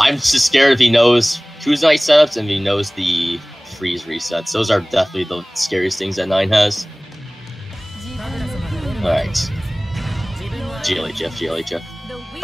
I'm just scared if he knows Cruise Knight setups and if he knows the freeze resets. Those are definitely the scariest things that Nine has. Alright. GLHF, GLHF.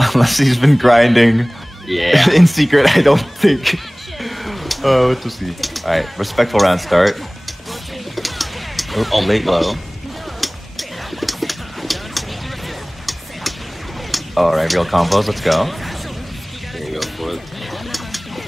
Unless he's been grinding Yeah. in secret, I don't think. Oh, what to see. Alright, respectful round start. Oh, Oh late gosh. low. Alright, real combos, let's go.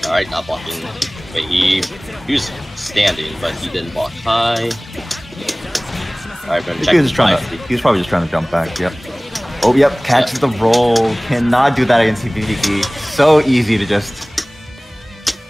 Alright, not blocking. Wait, he, he was standing, but he didn't block high. Alright, but I think check he was just trying to, he was probably just trying to jump back, yep. Oh, yep, catches the roll. Cannot do that against CPDE. So easy to just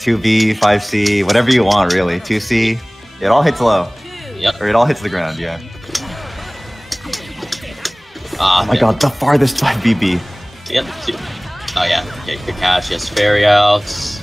2B, 5C, whatever you want, really. 2C. It all hits low. Yep. Or it all hits the ground, yeah. Ah, Oh my god, the farthest 5BB. Yep. Oh yeah. Okay, good catch. Yes, fairy outs.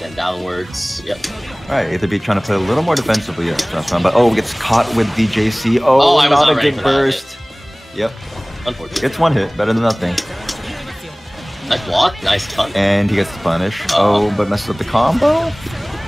Then downwards. Yep. Alright, either be trying to play a little more defensively at last round, but oh, gets caught with the JC. Oh, Oh, I not not a ready good for that burst. Yep, Unfortunate. gets one hit, better than nothing. Nice block. Nice cut. And he gets the punish. Uh-huh. Oh, but messes up the combo.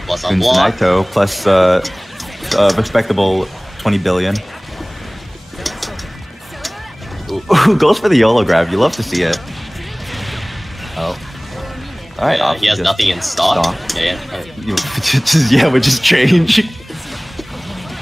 Plus on block. Naito plus uh, uh, respectable 20 billion. Ooh. Ooh, goes for the YOLO grab. You love to see it. Oh. Alright, Yeah, he has nothing in stock. stock. Yeah, yeah. You- just- yeah, which is change.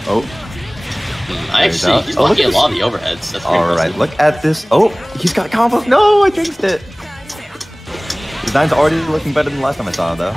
Oh, Hmm, I There's actually, he's Oh, look at a lot of the overheads. That's pretty alright. impressive. Look at this. Oh, he's got combo. No, I jinxed it. His nine's already looking better than last time I saw him, though.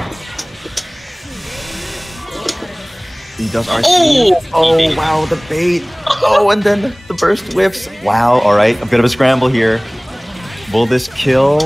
He does RC. Oh! Oh, He beat it. wow, the bait. Oh, and then the burst whiffs. Wow, alright. A bit of a scramble here. Will this kill?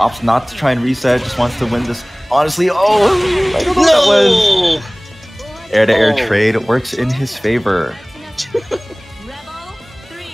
Opts not to try and reset, just wants to win this. Honestly, oh, I don't know what that was. Air to air Oh. trade works in his favor.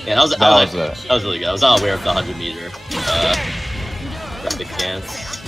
Yeah, that was, That that, was, that was really good. I was not aware of the 100 meter uh, rapid dance.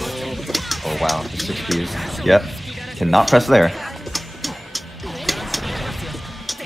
Oh wow, the six Ps. Yep. Cannot press there.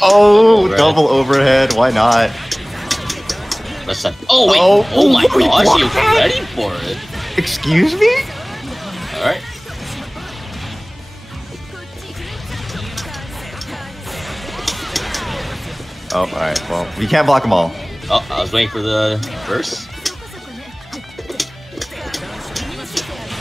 Oh, Overhead. double overhead. Why not? Like, oh wait, Oh, oh, my gosh, he was ready for it. Excuse me? All right. Oh, alright. Well, we can't block them all. Oh, I was waiting for the verse.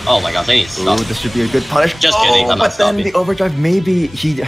Oh my gosh, I need to Ooh, this should be a good punish. Just oh, kidding, I'm oh, not but then the overdrive, maybe he.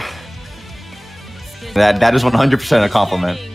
That that is 100% a compliment.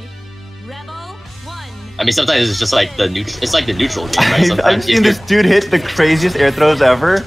I mean, sometimes it's just like the neutral. It's like the neutral game, right? I've, Sometimes I've seen this dude hit the craziest air throws ever,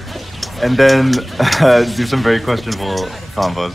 and then uh, do some very questionable combos.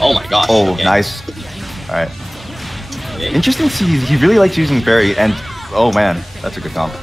Oh my gosh. Oh, okay. nice. All right. Okay. Interesting to see. He really likes using fairy, and oh man, that's a good combo.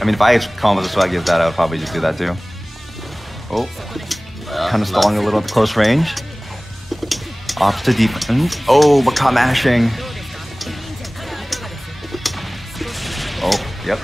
I mean, if I had combos as well, I give that, I would probably just do that too. Oh, Uh, kind of stalling a little at the close range. Off to defense. Oh, but caught mashing. Oh, yep.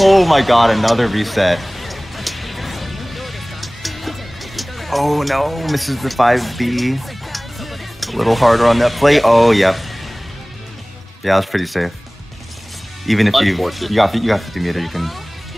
Oh my god, another reset. Oh no, misses the 5B. A little harder on that play. Oh, yep. Yeah, that's pretty safe. Even if you you got you got 50 meter, you can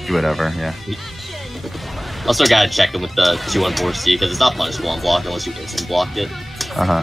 do whatever. Yeah. Also, gotta check it with the 214C because it's not punishable on block unless you instant block it. Uh huh.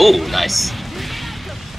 Oh, nice.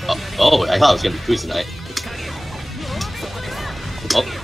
Oh, oh, I thought it was gonna be Cruise tonight. Oh,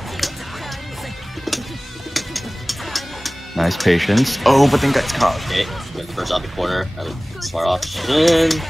Nice patience. Oh, but then gets caught. okay. Get the first out the corner. That was a smart option.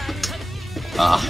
Ah.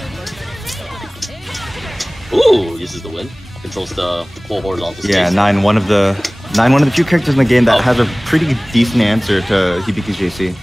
Ooh, uses the win. Controls the full horizontal Yeah, nine. One of the nine. One of the few characters in the game that Oh. has a pretty decent answer to Hibiki's JC.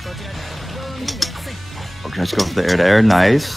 Okay, let's go for the air to air. Nice.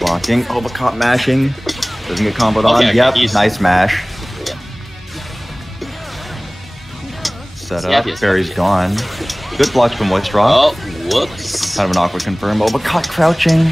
Blocking. Oh, but caught mashing. Doesn't get comboed on. Okay, okay, yep. he's- Nice mash. Yeah. Set Yeah, up. Fairy's gone. Good blocks from Moist Rock. Oh, whoops. Kind of an awkward confirm. Oh, but caught crouching.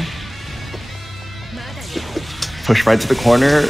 Push right to the corner.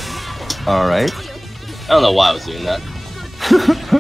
All right. I don't know why I was doing that.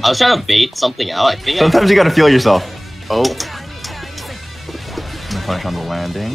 I was trying to bait something out. I think I Sometimes you gotta feel yourself. Oh. And Punish on the landing.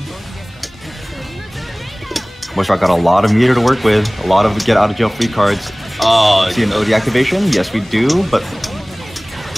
Moist Rock got a lot of meter to work with, a lot of get out of jail free cards. Oh, See an OD activation? Yes, we do, but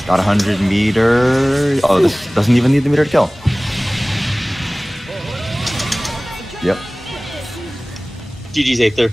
got 100 meter. Oh, this doesn't even need the meter to kill. Yep. GG's Aether.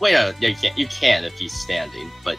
Wait, yeah, you can't. You can if he's standing, but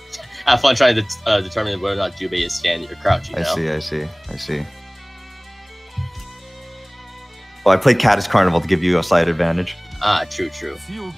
have fun trying to uh, determine whether or not Jubei is standing or crouching. I see, I see, I see. Well, I played Caddis Carnival to give you a slight advantage. Ah, true, true. Hmm.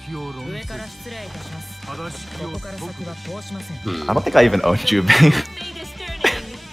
I don't think I even own Jubei.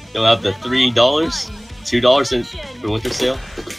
You'll have the three dollars, two dollars in for winter sale.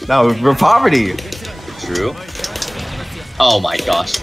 No, we're poverty. True. Oh my gosh.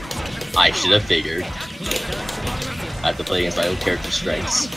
I should have figured. I have to play against my own character strengths.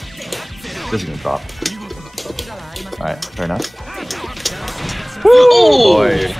This is gonna drop. Alright, fair enough. Oh boy.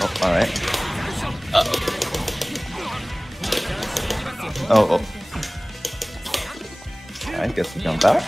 Oh, alright. Uh-oh. Oh, oh. Alright, get some jump back.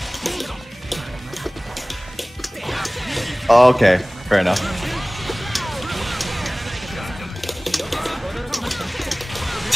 Oh, okay, fair enough.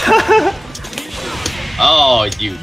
oh, you.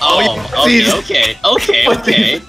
Oh, oh okay, okay, okay, okay.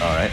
All right.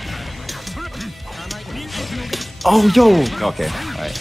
Oh, yo. Okay. All right.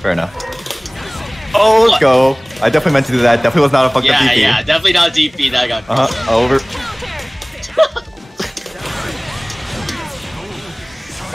Fair enough. Oh, let's what? go. I definitely meant to do that. Definitely was not a fucking yeah, DP. Yeah, definitely not DP. That got. Uh huh. Over.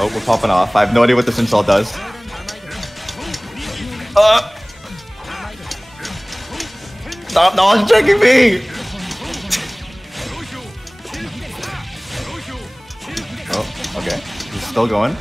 Oh, we're popping off. I have no idea what this install does. Uh. Stop knowledge checking me! oh, okay. He's still going.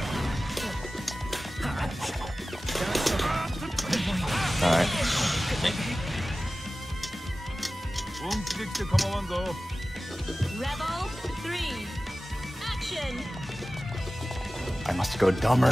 Go dumber.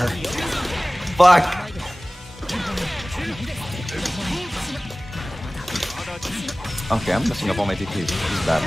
Fuck! Okay, I'm messing up all my DPs. This is bad.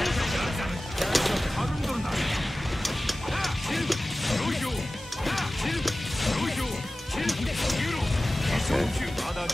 Okay.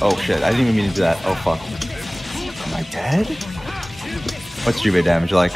Oh shit, I didn't even mean to do that. Oh fuck. Am I dead? What's Jubei damage like?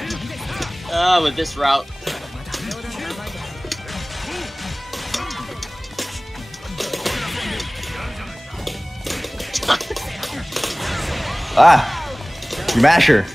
Ah, with this route. Ah! You mash her.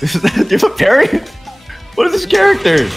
Do you have a parry? What is this character?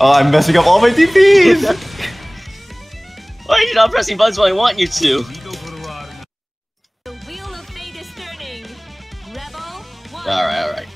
Oh, I'm messing up all my DPs! Why are you not pressing buttons when I want you to? Alright, alright.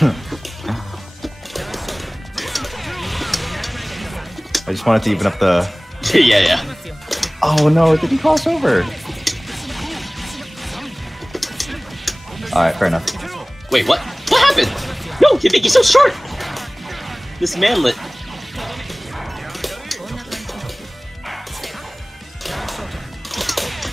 I just wanted to even up the... yeah, yeah. Oh no, did he cross over? Alright, fair enough. Wait, what? What happened? No, he's so short? This manlet.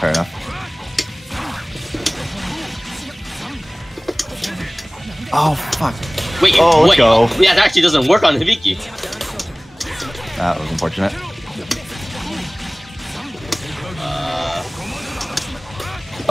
Fair enough. Oh fuck. Wait, Oh, wait. go. Yeah, that actually doesn't work on Hibiki. That was unfortunate.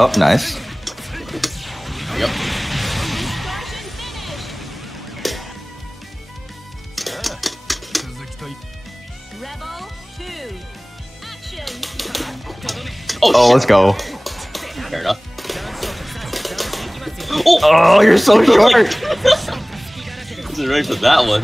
Oh, nice. Yep. Oh, oh let's go. Fair enough. Oh, oh you're so short! Wasn't ready for that one.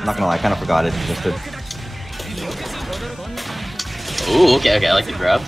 I'm not gonna lie, I kind of forgot it existed. Ooh, okay, okay, I like the grab.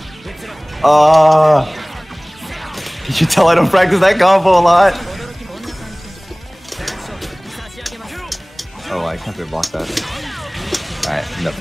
Uh, you tell I don't practice that combo a lot. Oh, I can't really block that. Alright, nope.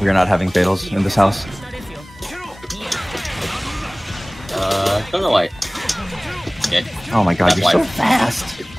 We are not having fatals in this house. Uh, don't know why. Okay. Oh my god, That's you're so fast!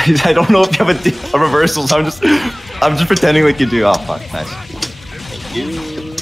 I, I don't know if you have a, reversal, so I'm just I'm just pretending like you do. Oh fuck, nice. Thank you.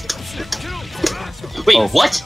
Wait, Oh. what?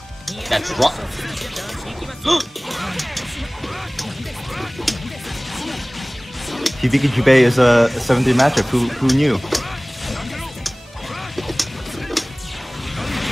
That's wrong. Hibiki Jubei is a 7-3 matchup. Who who knew?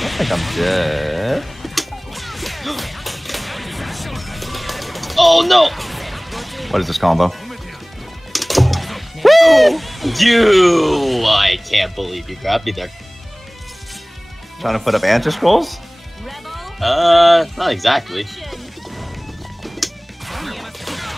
I think I'm dead. oh no! What is this combo? You! I can't believe you grabbed me there. Trying to put up answer scrolls? Uh, not exactly.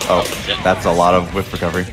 Oh, shit. that's a lot of whiff recovery.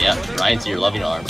Yeah, right into your loving arm.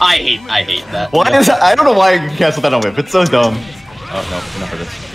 I hate, I hate that. Why is I don't know why you cancel that on whip. It's so dumb. Oh no, enough of this.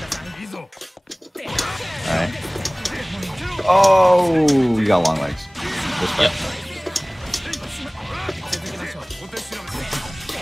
Alright. Oh, you got long legs. This. Yep.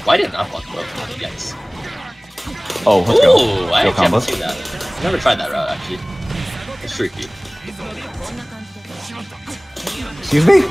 Why didn't I block both? Yikes. Oh, let's go. Ooh, I Go haven't seen that. Never tried that route actually. It's tricky. Excuse me?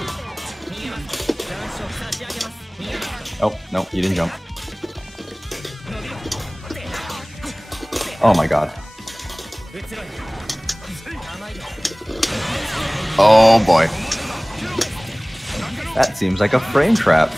Oh, no, you didn't jump. Oh my god. Oh boy. That seems like a frame trap.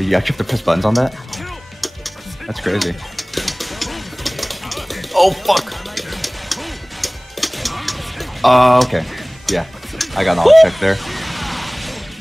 But you actually have to press buttons on that? That's crazy. Oh fuck! Uh, okay. Yeah. I got an off check there.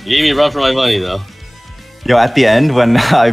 You gave me a run for my money though. Yo, at the end when I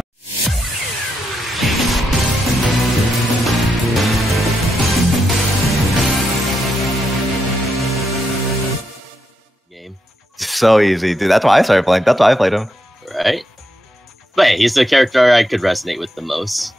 Game. so easy, dude. That's why I started playing. That's why I played him. Right? But hey, he's the character I could resonate with the most.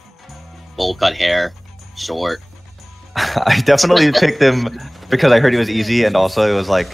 Bowl cut hair, short. I definitely picked him because I heard he was easy, and also it was like,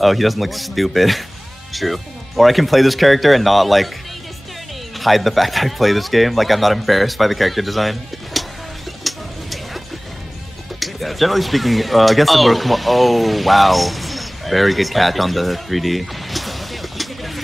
oh, he doesn't look stupid. True. or I can play this character and not like fate is turning. hide the fact that I play this game. Like I'm not embarrassed by the character design. Yeah, generally speaking, uh, against the Oh. Mortal Kombat- Oh wow, very good catch on the 3D.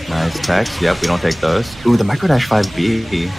Nice text. Yep, we don't take those. Ooh, the Micro Dash 5B.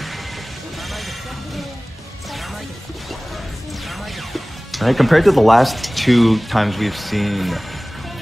Alright, compared to the last two times we've seen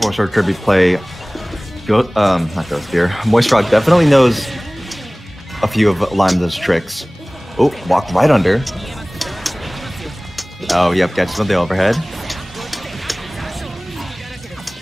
Four Sword Kirby play, Go um, not Ghost Gear, Moist Rock definitely knows a few of Lambda's tricks. Oh, walked right under. Oh, yep, catches on the overhead.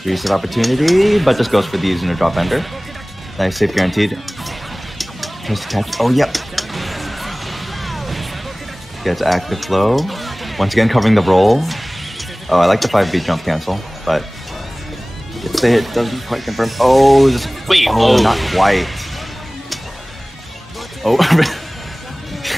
Reset opportunity, but just goes for these in a drop ender. Nice save guaranteed. To catch. Oh, yep. Gets active flow. Once again, covering the roll. Oh, I like the 5B jump cancel, but gets the hit, doesn't quite confirm. Oh, this, Wait, oh, oh. not quite. Oh,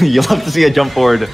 you love to see a jump forward.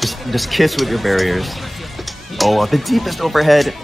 Just, just kiss with your barriers. Oh, the deepest overhead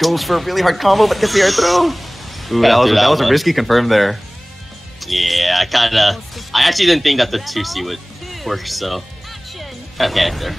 goes for a really hard combo, but gets the air through. Ooh, that was that that was a risky confirm there. Yeah, I kinda. I actually didn't think that the 2C would work, so. Action. Kinda panicked there.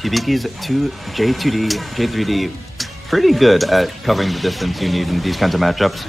Hibiki's two J2D, J3D, pretty good at covering the distance you need in these kinds of matchups.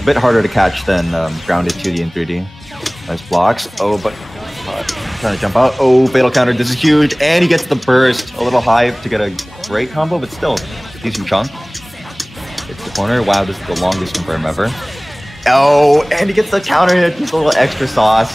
A bit harder to catch than um, grounded 2D and 3D. Nice blocks. Oh, but uh, trying to jump out. Oh, fatal counter. This is huge, and he gets the burst. A little high to get a great combo, but still decent chunk. It's the corner. Wow, this is the longest confirm ever. Oh, and he gets the counter hit. Just a little extra sauce.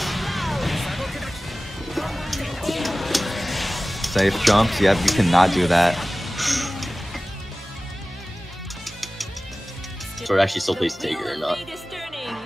Safe jumps. Yep, you cannot do that. So we're actually still plays Tager or not. Fate is turning.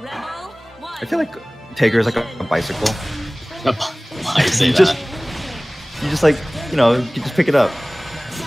Rebel one. I feel like Tager is like a, a bicycle. Why you say you that? just, you just like, you know, you just pick it up.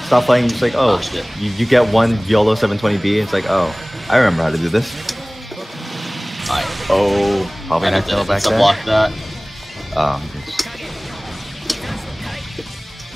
Stop playing. You're just like, oh, Oh, you, you get one YOLO 720B. It's like, oh, I remember how to do this. Alright. Oh, probably not to back there. block that. Um,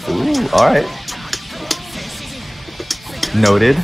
Ooh, all right. Noted.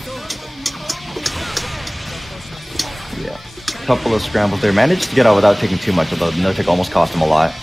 Yeah, couple of scrambles there. Managed to get out without taking too much, although the no take almost cost him a lot.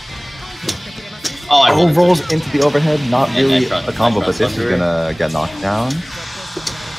Oh, I Oh, rolls into the overhead. Not And really a combo, but this is gonna get knocked down.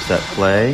Set play.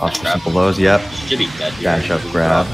Off for simple lows. Yep. Should be dead here. Dash up, grab.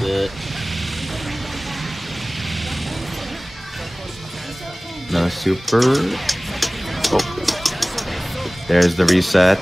No super. Oh. There's the reset.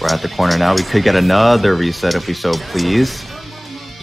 We're at the corner now. We could get another reset if we so please.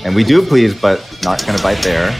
And we do please, but not gonna bite there.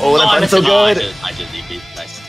Oh, that oh, button's so it. Oh, I good! did, I did. Nice.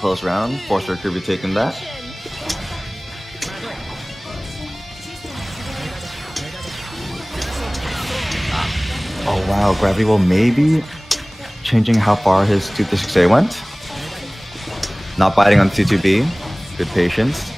Close round. Forcer Kirby taking that. Oh wow, Gravity Well maybe changing how far his 236A went. Not biting on 2-2B. Good patience.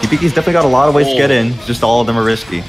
Hibiki's definitely got a lot of ways to get Oh. in, just all of them are risky.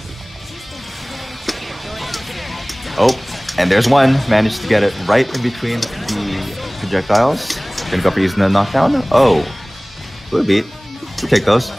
And there's one. Managed to get it right in between the projectiles. Gonna go for using the knockdown. Oh, blue beat. We take those.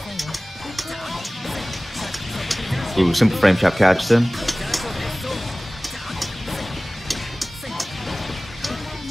Ooh, simple frame trap catches him.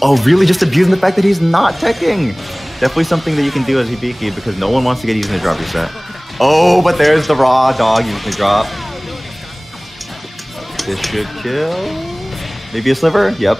Oh, really? Just abusing the fact that he's not teching. Definitely something that you can do as Hibiki because no one wants to get using the drop reset. Oh, but there's the raw dog using the drop. This should kill. Maybe a sliver? Yep.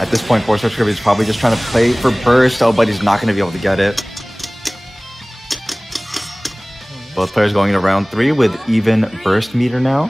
At this point, Force Kirby is probably just trying to play for burst. Oh, but he's not going to be able to get it. Both players going into round three with even burst meter now.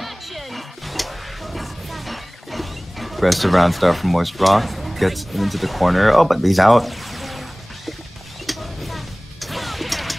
Rest of round start from Moist Rock. Gets into the corner. Oh, but he's out.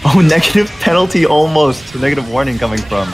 Oh, negative penalty almost. Negative warning coming from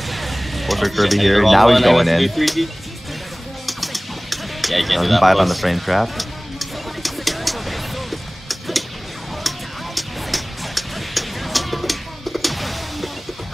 Forcer Kirby here. did the wrong Now he's going in. to do 3D. Yeah, you can't do Doesn't that. bite on the frame trap.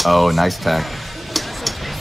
Oh, nice tech.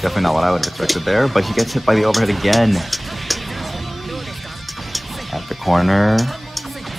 Definitely not what I would have expected there, but he gets hit by the overhead again. At the corner.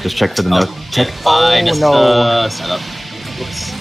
Just check for the no Oh, check. shit, fine. Oh, no. the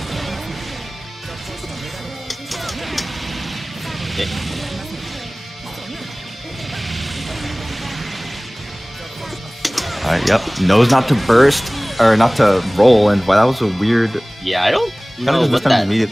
Alright, yep. Knows not to burst, or not to roll, and wow, that was a weird. Yeah, I don't know what that immediate.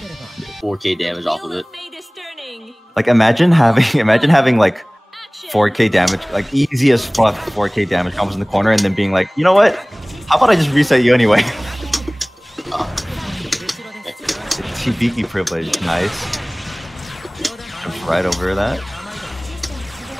4k damage off of it. Fate is turning. Like, imagine having, imagine having like 4k damage, like easy as fuck 4k damage comes in the corner, and then being like, you know what? How about I just reset you anyway? Hibiki privilege, nice. Jumps right over that.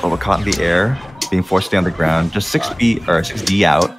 Oh, we're caught in the air, being forced to stay on the ground. Just 6B, or 6D out.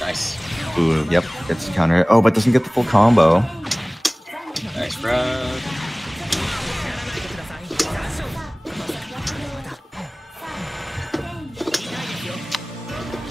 Nice. Ooh, yep, gets counter. Oh, but doesn't get the full combo. Nice grab.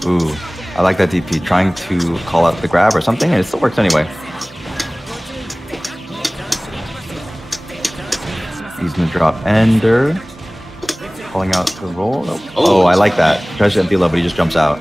Ooh, I like that DP. Trying to call out the grab or something, and it still works anyway. He's gonna drop Ender. Calling out to roll. Nope. Oh, Oh, I like that. Tries to empty low, but he just jumps out.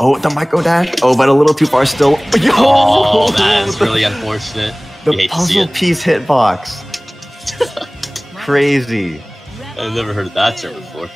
Oh, the micro dash. Oh, but a little too far still. Yo! Oh, that's really unfortunate. the you hate to see puzzle piece hitbox. Crazy. I've never heard of that term before.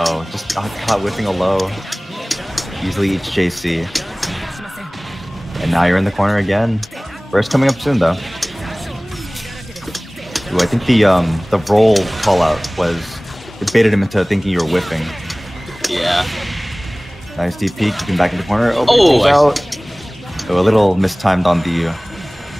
Oh, just got caught whipping a low. Easily eats JC. And now you're in the corner again. Burst coming up soon though. Ooh, I think the um the roll call out was it baited him into thinking you were whipping. Yeah. Nice DP, keeping back in the corner. Oh, Oh, I- out. Oh, a little mistimed on the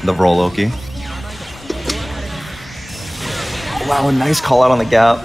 the roll Loki. Oh, wow, a nice call out on the gap.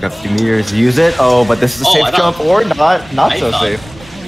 Got 50 meters, use it. Oh, but this is a Oh, safe thought- jump or not. Not I so thought- safe.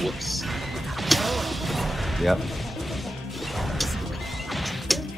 Whoops. Yep.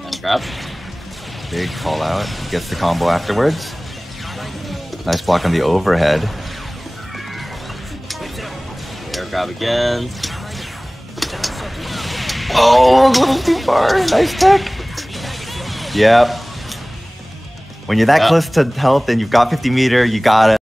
Nice grab. Big call out. Gets the combo afterwards. Nice block on the overhead. Air grab again. Oh, a little too far. Nice tech. Yep. When you're that Yeah. close to health and you've got 50 meter, you got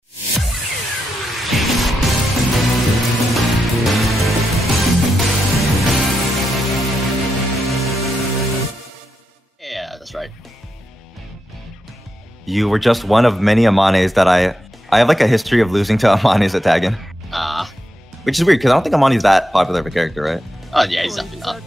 You were just one of many Amanes that I I have like a history of losing to Amanes at Tag In. Ah. Uh. Which is weird because I don't think Amane's that popular of a character, right? Oh yeah, he's definitely not.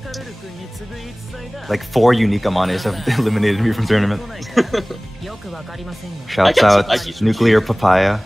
Like four unique Amanes have eliminated me from tournament. Shouts out Nuclear Papaya.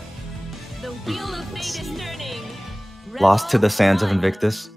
Lost to the sands of Invictus.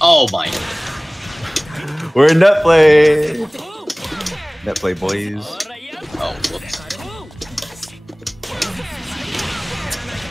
Oh my. We're in net play. Boys. Oh, whoops.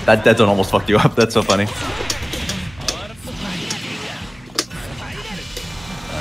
That dead zone almost fucked you up. That's so funny.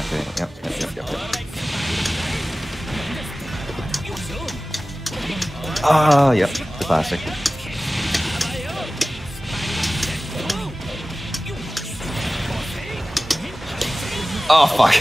Okay. Yep. Yep. Yep. Yep. Ah, yep. The classic. Oh fuck!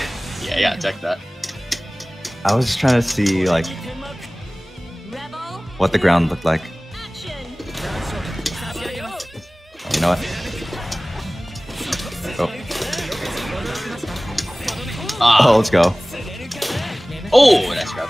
Yeah, yeah, check that. I was just trying to see like. What the ground looked like. You know what? Oh, oh Ah. let's go. Oh, nice grab.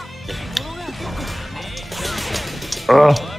Ugh.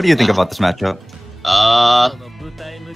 What do you think about this matchup? Uh,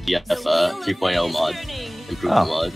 yeah, uh, 3.0 mod, improved Oh. mod.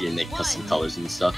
Can make custom colors and stuff.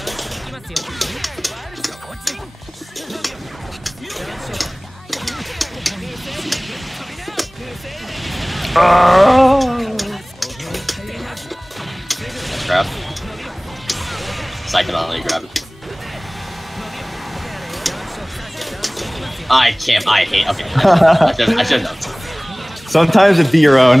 I. I hate. Okay. I should, I should have known. Sometimes it be your own.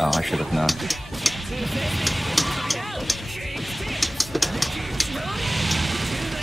Oh, I should have known.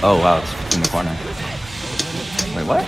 Oh wow, it's in the corner. Wait, what?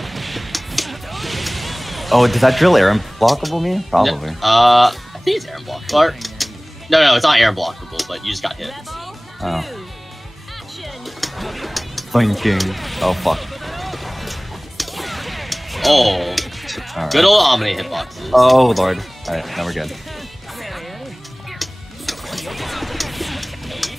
Oh, does that drill air blockable me? Probably. Uh, I think it's Aaron block. Or no, no, it's not air unblockable, but you just got hit. Oh. Action. Thinking. Oh fuck. Oh, Alright. good old Amane hitboxes. Oh lord. Alright, now we're good.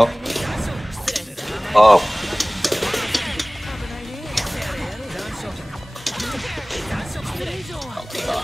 Oh. Oh. Oh.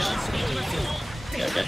Yeah, okay.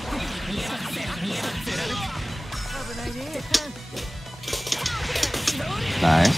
Nice.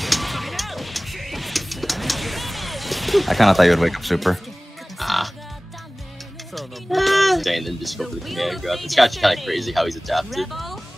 I kind of thought you would wake up super. Ah. Saying then just go for the command grab. It's actually kind of crazy how he's adapted.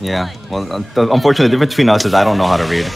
Yeah. Well, unfortunately, the difference between us is I don't know how to read.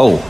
Oh.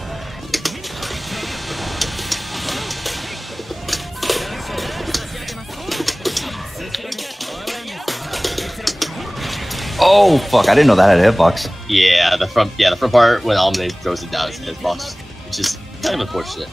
Oh fuck! I didn't know that had a hitbox. Yeah, the front. Yeah, the front part when Amane throws it down is a hitbox, which is kind of unfortunate.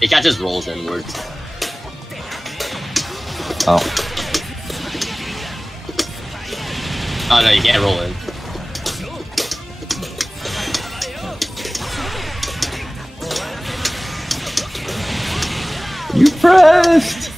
It catches rolls inwards. Oh. Oh no, you can't roll in. You pressed!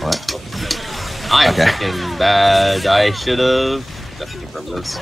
What? I'm Okay. freaking bad. I should have definitely from this.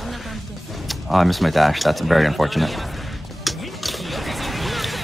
Oh, I missed my dash. That's very unfortunate.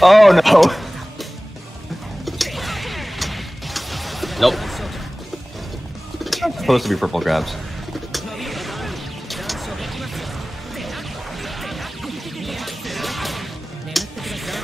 Oh no! Nope. Supposed to be purple grabs.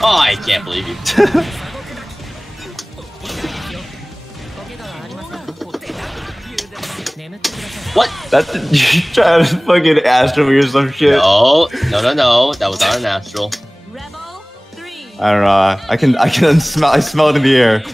Oh, I can't believe you. what? That's you trying to fucking astral or some shit. No, no, no, no. That was not an astral. I don't know. I can I can smell I smell it in the air.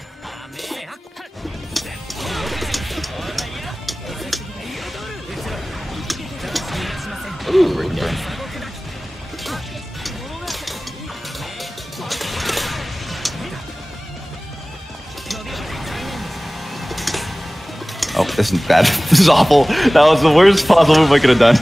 Oh, this is bad. This is awful. That was the worst possible move I could have done.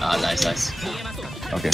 Ah, nice, nice. Okay.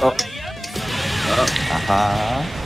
Oh. Uh-huh. Oh, Aha.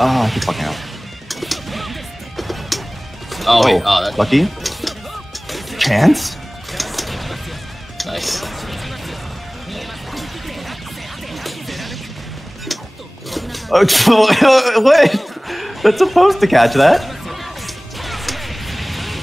Oh, I keep fucking out. oh wait. Oh, ah, that, lucky. Chance? nice. Oh, what? That's supposed to catch that.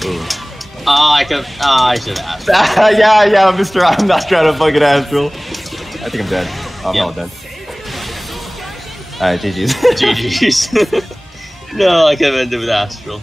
Oh, I could. Ah, I should have asked. yeah, yeah, Mister. I'm not trying to fucking astral. I think I'm dead. Oh, I'm Yeah. not dead. Alright, GG's. GG's. no, I could have ended with astral.